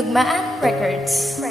Tugmaan Records.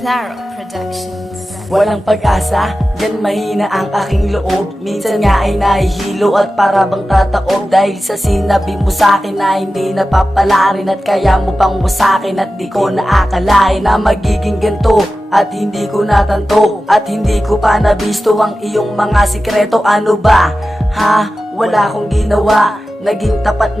Claro Productions. Walang pag-asa, yan mahina ang aking loob Minsan nga ay nahihilo at para tataob Dahil sa sinabi mo sa akin na hindi napapalarin At kaya mo pang wasakin at di ko naakalain Na magiging ganito at hindi ko natanto At hindi ko pa nabisto ang iyong mga sikreto. Ano ba? Ha? Wala akong ginawa. Naging tapat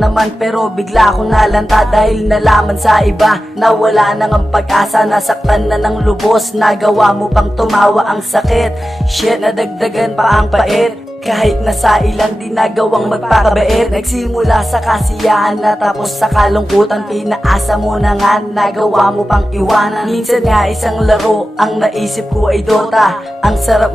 naman pero bigla akong nalanta Dahil nalaman sa iba na wala nang ang pag-asa. Nasaktan na ng lubos, nagawa mo pang tumawa ang sakit? Shit, nadagdagan pa ang pait kahit nasa ilang di nagawang magpakabait Nagsimula sa kasiyahan na tapos sa kalungkutan Pinaasa mo na nga, nagawa mo pang iwanan. Minsan nga isang laro, ang naisip ko ay Dota. Ang sarap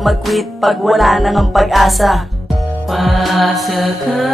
mag-quit pag wala nang ang pag-asa. Pasa ka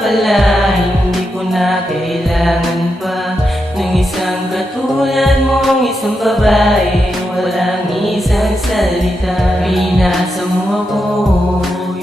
pala, hindi ko na kailangan pa. Ng isang katulad mong isang babae Walang isang salita. Pinasa mo ako,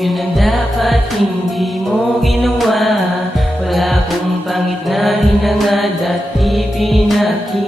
yun ang dapat hindi mo ginawa. Wala kong pangit na hinangad at ipinakita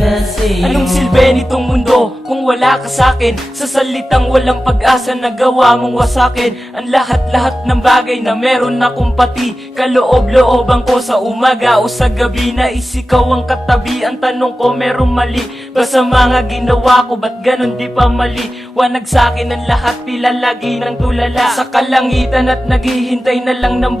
sa'yo. Anong silbi nitong mundo kung wala ka sa'kin Sa salitang walang pag-asa na gawa mong wasakin. Ang lahat-lahat ng bagay na meron akong pati Kaloob-looban ko sa umaga o sa gabi. Na isikaw ang katabi Ang tanong ko merong mali. Ba sa mga ginawa ko ba't ganun di pa mali? Wanag sa'kin ang lahat tila lagi ng tulala. Sa kalangitan at naghihintay na lang ng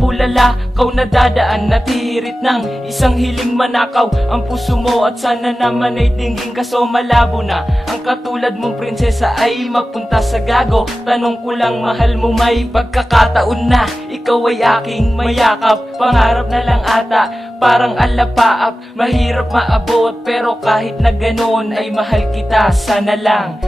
bulala. Kau nadadaan na tihirit ng isang hiling manakaw. Ang puso mo at sana naman ay dingging kaso malabo na Ang katulad mong prinsesa ay mapunta sa gago. Tanong ko lang mahal mo may pagkakataon na Ikaw ay aking mayakap. Pangarap na lang ata Parang alapaap. Mahirap maabot Pero kahit na ganoon ay mahal kita Sana lang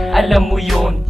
alam mo yun.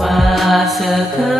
Pasa ka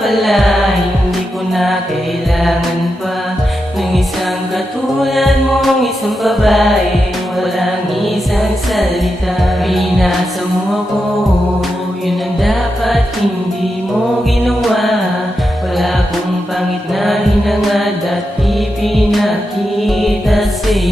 pala, hindi ko na kailangan pa. Ng isang katulad mong isang babae Walang isang salita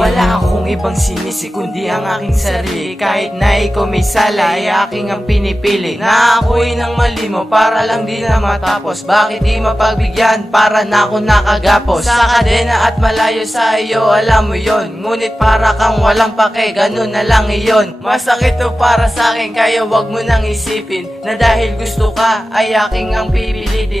Wala akong ibang sinisi kundi ang aking sarili. Kahit na ikaw may sala ay aking ang pinipili. Na ako'y nang mali mo para lang di na matapos. Bakit di mapagbigyan para na ako nakagapos? Sa kadena at malayo sa iyo alam mo yon Ngunit para kang walang pake ganun na lang iyon. Masakit to para sa akin kaya wag mo nang isipin Na dahil gusto ka ay aking ang pipilitin.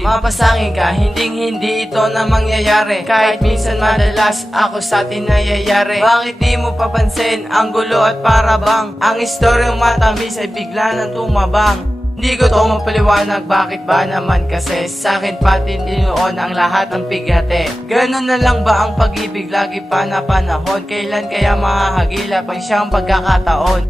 Mapasangin ka hinding hindi ito na mangyayari. Kahit minsan madalas ako sa atin nangyayari Bakit di mo papansin ang gulo at parabang? Ang istoryong matamis ay bigla nang tumabang. Hindi ko to mapaliwanag bakit ba naman kasi? Sa akin pati noon ang lahat ng pighati Ganon na lang ba ang pag-ibig lagi pa na panahon? Kailan kaya mahahagila pa siyang pagkakataon?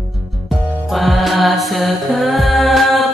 Pasa ka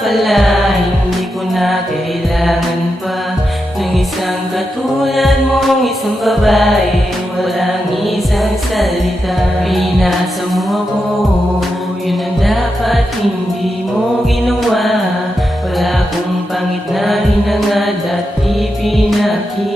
pala, hindi ko na kailangan pa Ng isang katulad mong isang babae Walang isang salita Pinasa mo ako, yun ang dapat hindi mo ginawa. Wala kong pangit na hinangad at ipinakita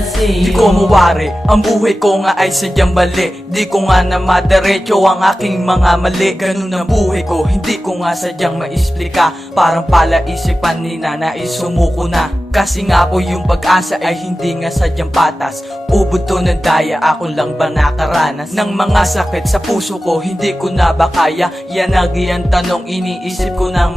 sa'yo. Di ko mawari, ang buhay ko nga ay sadyang mali. Di ko nga na madiretso ang aking mga mali. Ganun ang buhay ko, hindi ko nga sadyang maisplika Parang pala isipan ni nanay sumuko na kasi nga po yung pag-asa ay hindi nga sadyang patas. Ubod to ng daya, ako lang ba nakaranas? Ng mga sakit sa puso ko, hindi ko na ba kaya? Yan ang iyan tanong, iniisip ko ng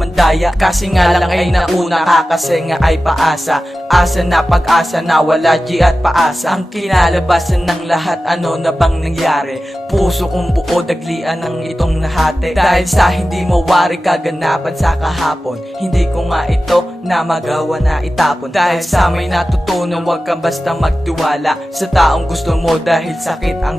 mandaya. Kasi nga lang ay nauna ka kasi nga ay paasa. Asa na pag-asa na wala G at paasa. Ang kinalabasan ng lahat, ano na bang nangyari? Puso kong buo, daglian ng itong nahati. Dahil sa hindi mawari kaganapan sa kahapon. Hindi ko nga ito na magawa na itapon Dahil sa may natutunan, huwag kang basta magtiwala Sa taong gusto mo dahil sakit ang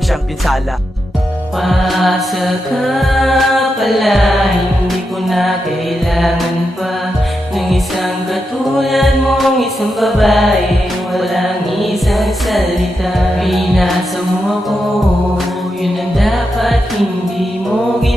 siyang pinsala. Pasa ka pala, hindi ko na kailangan pa Ng isang katulad mong isang babae. Walang isang salita Pinasa mo ako, yun ang dapat hindi mo ginawa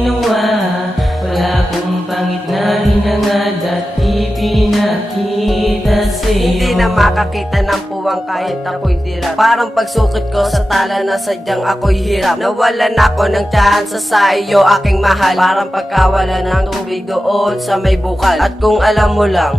Hindi na makakita ng puwang kahit ako'y dilat Parang pagsukit ko sa tala na sadyang ako'y hirap. Nawalan ako ng tsansa sa iyo aking mahal. Parang pagkawala ng tubig doon sa may bukal. At kung alam mo lang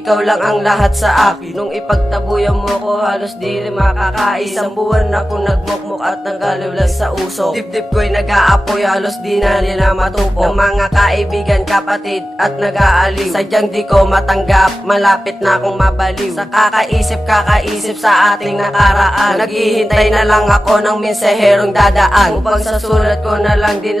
ikaw lang ang lahat sa akin. Nung ipagtabuyan mo ko halos di rin makakain Isang buwan ako nagmukmuk at nagaliw lang sa uso Dip-dip ko'y nag-aapoy halos di na nila matupo. Ng mga kaibigan, kapatid at nag-aaliw. Sadyang di ko matanggap, malapit na akong mabaliw. Sa kakaisip, kakaisip sa ating nakaraan. Naghihintay na lang ako ng mensaherong dadaan. Upang sa sulat ko na lang din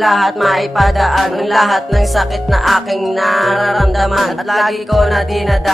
lahat maipadaan. Ang lahat ng sakit na aking nararamdaman. At lagi ko na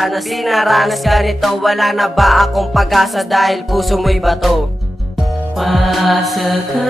dinadanas Sinaranas ganito, wala na ba akong pag-asa Dahil puso mo'y bato? Pasa ka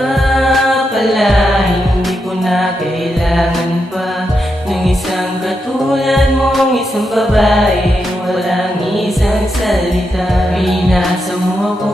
pala, hindi ko na kailangan pa Ng isang katulad mong isang babae. Walang isang salita Pinasa mo ako,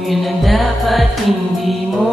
yun ang dapat hindi mo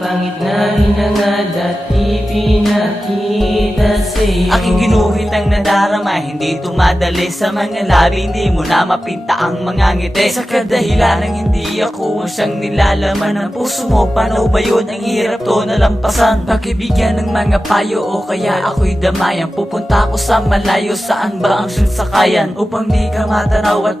pangit na hinangad at ipinakita sa'yo. Aking ginuhit ang nadarama Hindi tumadali sa mga labi. Hindi mo na mapinta ang mga ngiti. Sa kadahilan ng hindi ako ang siyang nilalaman ng puso mo Paano ba yun? Ang hirap to nalampasan? Pakibigyan ng mga payo o kaya ako'y damayan? Pupunta ako sa malayo Saan ba ang siyang sakayan? Upang di ka matanaw at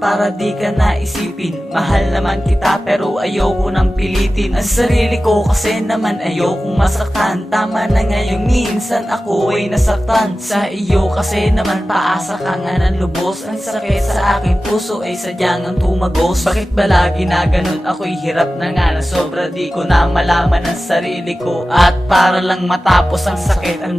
para di ka naisipin. Mahal naman kita pero ayoko nang pilitin. Ang sarili ko kasi naman ayokong masaktan. Tama na ngayong minsan ako ay nasaktan. Sa iyo kasi naman paasa ka nga ng lubos. Ang sakit sa aking puso ay sadyang ang tumagos. Bakit ba lagi na ganun? Ako'y hirap na nga na sobra. Di ko na malaman ang sarili ko. At para lang matapos ang sakit Ang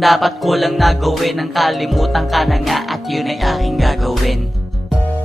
dapat ko lang nagawin. Ang kalimutan ka na nga at yun ay aking gagawin.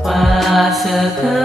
Pasa ka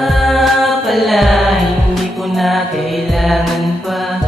pala, hindi ko na kailangan pa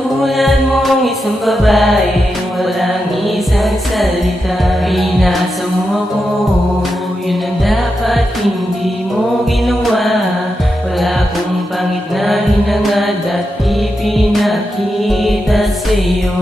katulad mong isang babae Walang isang salita. Pinasa mo ako, yun ang dapat hindi mo ginawa. Wala kong pangit na hinangad at ipinakita sa'yo.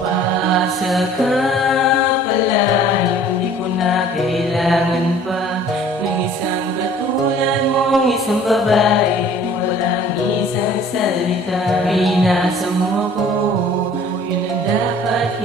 Pasa ka pala, hindi ko na kailangan pa Ng isang katulad mong isang babae. Walang isang salita. Pinasa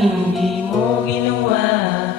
hindi mo ginawa.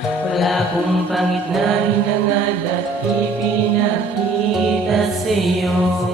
Wala kong pangit na hinangad At ipinakita sa'yo